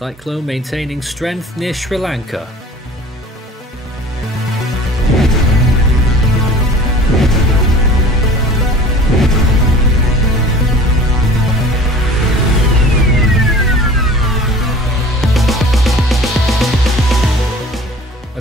Cyclone maintaining strength near Sri Lanka.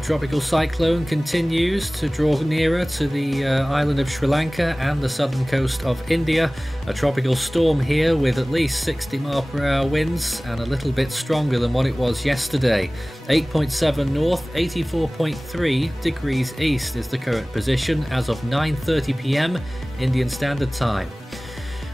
Tropical cyclone continues to draw nearer to the uh, island of Sri Lanka and the southern coast of India. A tropical storm here with at least 60 mile per hour winds and a little bit stronger than what it was yesterday. 8.7 north, 84.3 degrees east is the current position as of 9:30 p.m. Indian Standard Time.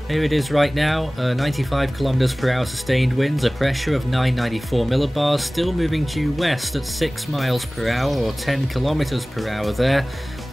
Here it is right now, uh, 95 kilometers per hour sustained winds, a pressure of 994 millibars, still moving due west at 6 miles per hour or 10 kilometers per hour there.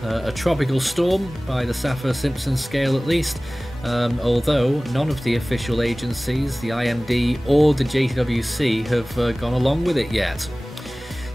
Uh, a tropical storm by the Saffir-Simpson scale at least, um, although none of the official agencies, the IMD or the JTWC, have uh, gone along with it yet.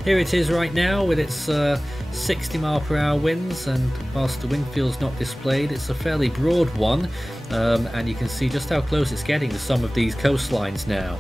Here it is right now with its uh, 60 mile per hour winds and whilst the wind field's not displayed it's a fairly broad one um, and you can see just how close it's getting to some of these coastlines now.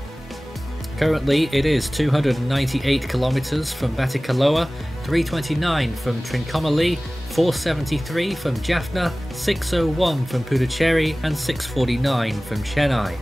Currently it is 298 kilometers from Batticaloa, 329 from Trincomalee, 473 from Jaffna, 601 from Puducherry and 649 from Chennai.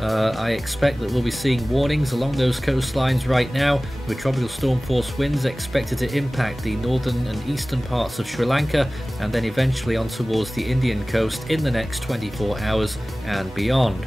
Uh, I expect that we'll be seeing warnings along those coastlines right now, with tropical storm force winds expected to impact the northern and eastern parts of Sri Lanka and then eventually on towards the Indian coast in the next 24 hours and beyond.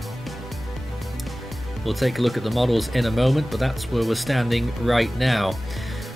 We'll take a look at the models in a moment, but that's where we're standing right now.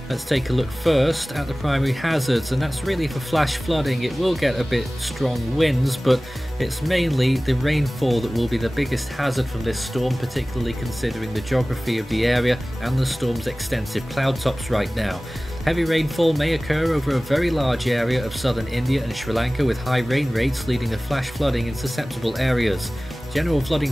Let's take a look first at the primary hazards and that's really for flash flooding. It will get a bit strong winds but it's mainly the rainfall that will be the biggest hazard from this storm particularly considering the geography of the area and the storm's extensive cloud tops right now. Heavy rainfall may occur over a very large area of southern India and Sri Lanka with high rain rates leading to flash flooding in susceptible areas. General flooding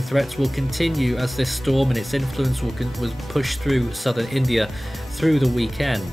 threats will continue as this storm and its influence will, push through southern India through the weekend.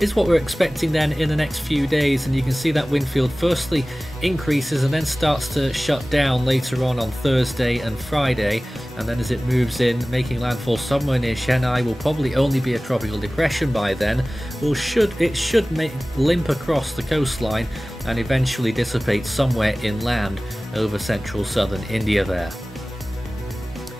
Is what we're expecting then in the next few days, and you can see that wind field firstly increases and then starts to shut down later on on Thursday and Friday, and then as it moves in, making landfall somewhere near Chennai, will probably only be a tropical depression by then. Will should it should make, limp across the coastline and eventually dissipate somewhere inland over central southern India there.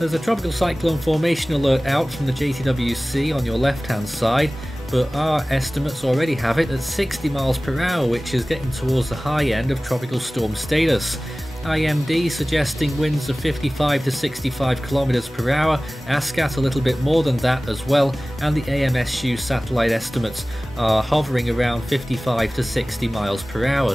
There's a tropical cyclone formation alert out from the JTWC on your left hand side, but our estimates already have it at 60 miles per hour, which is getting towards the high end of tropical storm status. IMD suggesting winds of 55 to 65 kilometers per hour, ASCAT a little bit more than that as well, and the AMSU satellite estimates are hovering around 55 to 60 miles per hour.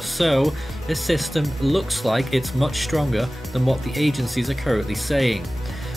So this system looks like it's much stronger than what the agencies are currently saying.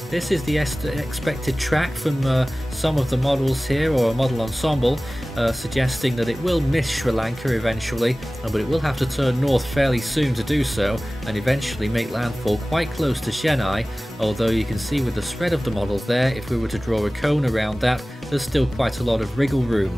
This is the expected track from uh, some of the models here, or a model ensemble, uh, suggesting that it will miss Sri Lanka eventually, uh, but it will have to turn north fairly soon to do so, and eventually make landfall quite close to Chennai, although you can see with the spread of the model there, if we were to draw a cone around that, there's still quite a lot of wriggle room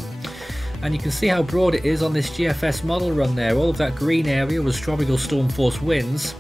and you can see how broad it is on this GFS model run there. All of that green area was tropical storm force winds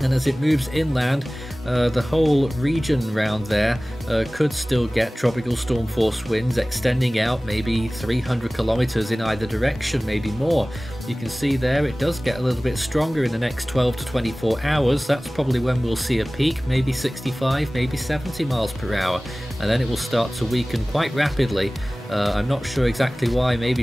and as it moves inland uh, the whole region around there uh, could still get tropical storm force winds extending out maybe 300 kilometers in either direction, maybe more. You can see there it does get a little bit stronger in the next 12 to 24 hours. That's probably when we'll see a peak, maybe 65, maybe 70 miles per hour, and then it will start to weaken quite rapidly. Uh, I'm not sure exactly why, maybe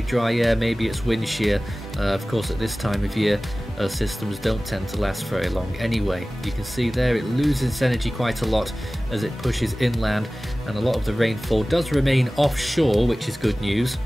dry air, maybe it's wind shear. Uh, of course, at this time of year, uh, systems don't tend to last very long anyway. You can see there it loses energy quite a lot as it pushes inland and a lot of the rainfall does remain offshore which is good news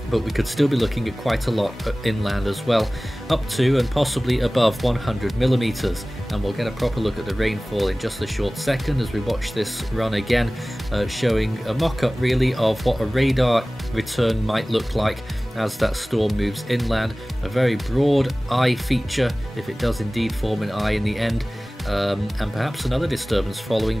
but we could still be looking at quite a lot inland as well, up to and possibly above 100 millimeters. And we'll get a proper look at the rainfall in just a short second as we watch this run again, uh, showing a mock-up really of what a radar return might look like as that storm moves inland. A very broad eye feature, if it does indeed form an eye in the end, um, and perhaps another disturbance following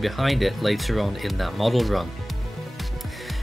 behind it later on in that model run.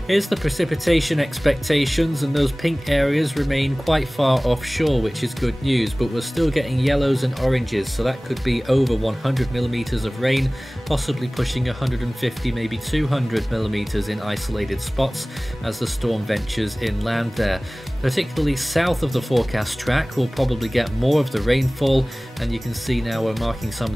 Here's the precipitation expectations and those pink areas remain quite far offshore which is good news but we're still getting yellows and oranges so that could be over 100 millimeters of rain possibly pushing 150 maybe 200 millimeters in isolated spots as the storm ventures inland there. Particularly south of the forecast track we'll probably get more of the rainfall and you can see now we're marking some of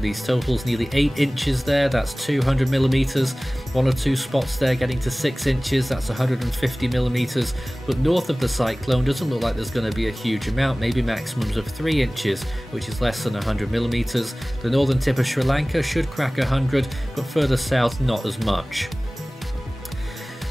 these totals nearly 8 inches there. That's 200 millimeters. One or two spots there getting to 6 inches. That's 150 millimeters. But north of the cyclone doesn't look like there's going to be a huge amount. Maybe maximums of 3 inches which is less than 100 millimeters. The northern tip of Sri Lanka should crack 100 but further south not as much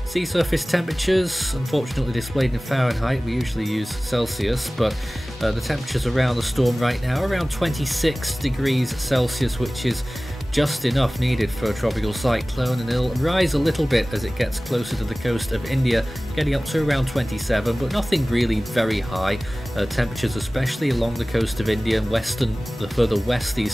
Sea surface temperatures, unfortunately displayed in Fahrenheit, we usually use Celsius, but uh, the temperatures around the storm right now around 26 degrees Celsius, which is just enough needed for a tropical cyclone and it'll rise a little bit as it gets closer to the coast of India getting up to around 27 but nothing really very high. Uh, temperatures especially along the coast of India and western the further west these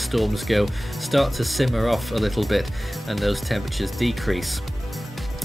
storms go start to simmer off a little bit and those temperatures decrease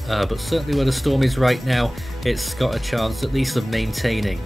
uh, but certainly where the storm is right now, it's got a chance at least of maintaining.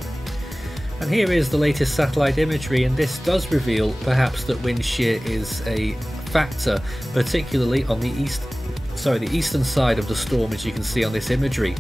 And here is the latest satellite imagery, and this does reveal perhaps that wind shear is a factor, particularly on the east, sorry, the eastern side of the storm, as you can see on this imagery.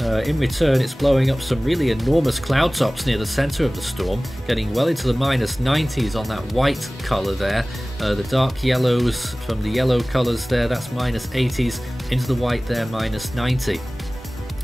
Uh, in return, it's blowing up some really enormous cloud tops near the centre of the storm, getting well into the minus 90s on that white colour there. Uh, the dark yellows from the yellow colours there, that's minus 80s, into the white there, minus 90.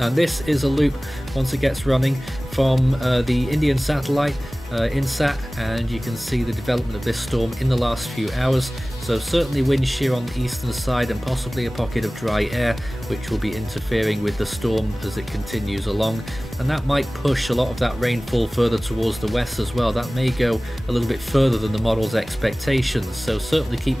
And this is a loop once it gets running from uh, the Indian satellite uh, INSAT and you can see the development of this storm in the last few hours. So certainly wind shear on the eastern side and possibly a pocket of dry air which will be interfering with the storm as it continues along and that might push a lot of that rainfall further towards the west as well. That may go a little bit further than the model's expectations so certainly keep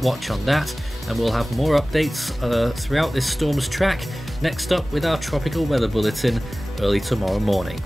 watch on that and we'll have more updates uh, throughout this storm's track next up with our tropical weather bulletin early tomorrow morning.